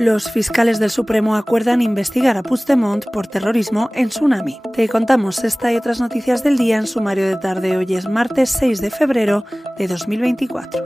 Los fiscales del Supremo acuerdan investigar a Puigdemont por terrorismo en Tsunami. Te contamos esta y otras noticias del día en sumario de tarde. Hoy es martes 6 de febrero de 2024.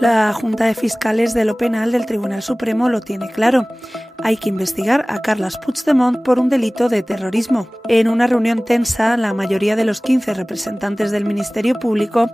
La Junta de Fiscales de lo Penal del Tribunal Supremo lo tiene claro. Hay que investigar a Carles Puigdemont por un delito de terrorismo. En una reunión tensa, la mayoría de los 15 representantes del Ministerio Público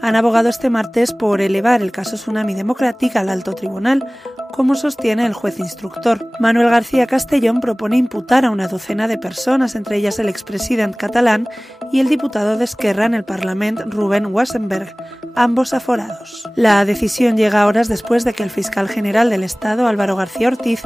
han abogado este martes por elevar el caso Tsunami Democrática al alto tribunal, como sostiene el juez instructor. Manuel García Castellón propone imputar a una docena de personas, entre ellas el expresidente catalán y el diputado de Esquerra en el Parlamento, Rubén Wassenberg, ambos aforados. La decisión llega horas después de que el fiscal general del Estado, Álvaro García Ortiz,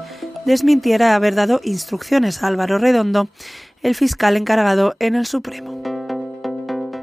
desmintiera haber dado instrucciones a Álvaro Redondo, el fiscal encargado en el Supremo.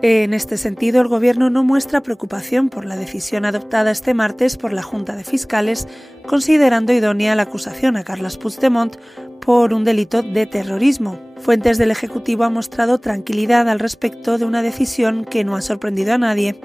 En este sentido, el Gobierno no muestra preocupación por la decisión adoptada este martes por la Junta de Fiscales, considerando idónea la acusación a Carles Puigdemont por un delito de terrorismo. Fuentes del Ejecutivo han mostrado tranquilidad al respecto de una decisión que no ha sorprendido a nadie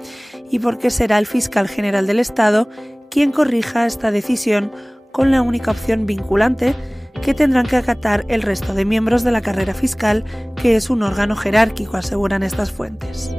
y porque será el fiscal general del Estado quien corrija esta decisión con la única opción vinculante que tendrán que acatar el resto de miembros de la carrera fiscal, que es un órgano jerárquico, aseguran estas fuentes.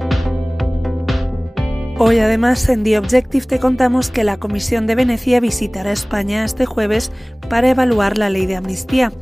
Hoy además en The Objective te contamos que la Comisión de Venecia visitará España este jueves para evaluar la ley de amnistía.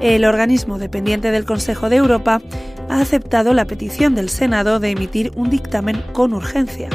El organismo dependiente del Consejo de Europa ha aceptado la petición del Senado de emitir un dictamen con urgencia.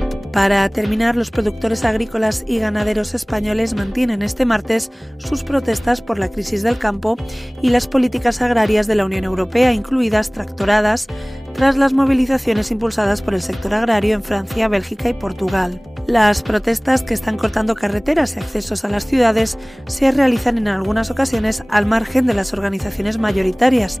Para terminar, los productores agrícolas y ganaderos españoles mantienen este martes sus protestas por la crisis del campo y las políticas agrarias de la Unión Europea, incluidas tractoradas, tras las movilizaciones impulsadas por el sector agrario en Francia, Bélgica y Portugal. Las protestas que están cortando carreteras y accesos a las ciudades se realizan en algunas ocasiones al margen de las organizaciones mayoritarias,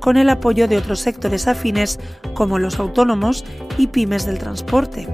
con el apoyo de otros sectores afines como los autónomos y pymes del transporte.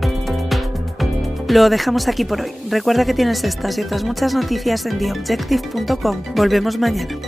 Lo dejamos aquí por hoy. Recuerda que tienes estas y otras muchas noticias en theobjective.com. Volvemos mañana.